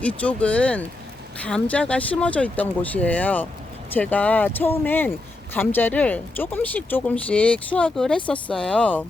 이쪽은 감자가 심어져 있던 곳이에요. 제가 처음엔 감자를 조금씩 조금씩 수확을 했었어요.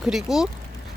그리고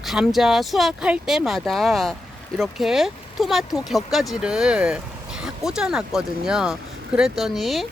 감자 수확할 때마다 이렇게 토마토 격가지를 다 꽂아놨거든요. 그랬더니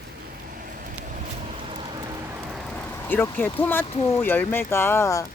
이렇게 토마토 열매가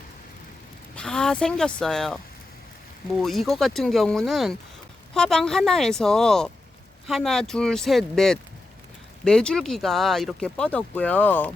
다 생겼어요. 뭐 이거 같은 경우는 화방 하나에서 하나, 둘, 셋, 넷, 네 줄기가 이렇게 뻗었고요.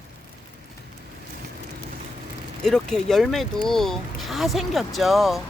이렇게 열매도 다 생겼죠.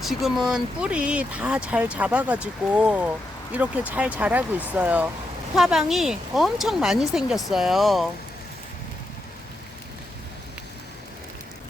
지금은 뿌리 다 잘 잡아가지고 이렇게 잘 자라고 있어요. 화방이 엄청 많이 생겼어요.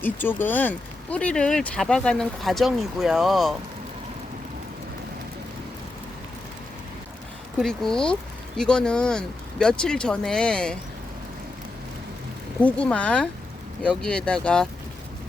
이쪽은 뿌리를 잡아가는 과정이고요. 그리고 이거는 며칠 전에 고구마 여기에다가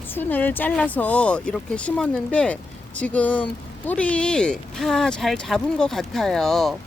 순을 잘라서 이렇게 심었는데 지금 뿌리 다 잘 잡은 것 같아요.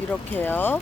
이렇게요.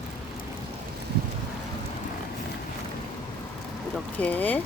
이렇게.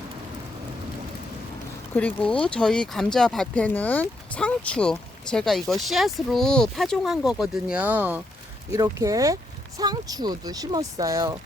그리고 저희 감자 밭에는 상추. 제가 이거 씨앗으로 파종한 거거든요. 이렇게 상추도 심었어요.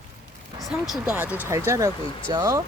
상추도 아주 잘 자라고 있죠.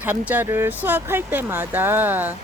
감자를 수확할 때마다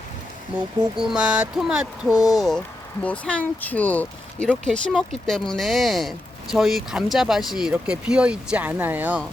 뭐 고구마, 토마토, 뭐 상추 이렇게 심었기 때문에 저희 감자밭이 이렇게 비어 있지 않아요.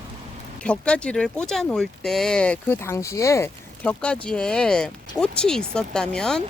격가지를 꽂아 놓을 때 그 당시에 격가지에 꽃이 있었다면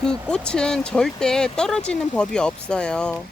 그 꽃은 절대 떨어지는 법이 없어요.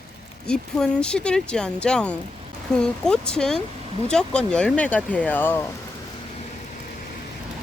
잎은 시들지언정 그 꽃은 무조건 열매가 돼요.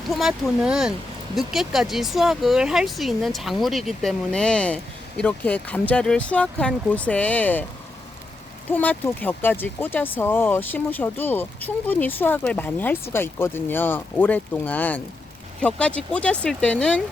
토마토는 늦게까지 수확을 할 수 있는 작물이기 때문에 이렇게 감자를 수확한 곳에 토마토 격까지 꽂아서 심으셔도 충분히 수확을 많이 할 수가 있거든요. 오랫동안. 격까지 꽂았을 때는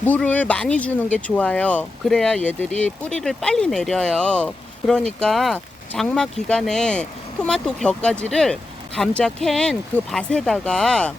물을 많이 주는 게 좋아요. 그래야 얘들이 뿌리를 빨리 내려요. 그러니까 장마 기간에 토마토 격가지를 감자 캔 그 밭에다가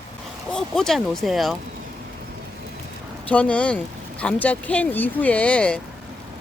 꼭 꽂아 놓으세요. 저는 감자 캔 이후에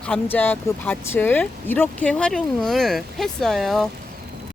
감자 그 밭을 이렇게 활용을 했어요.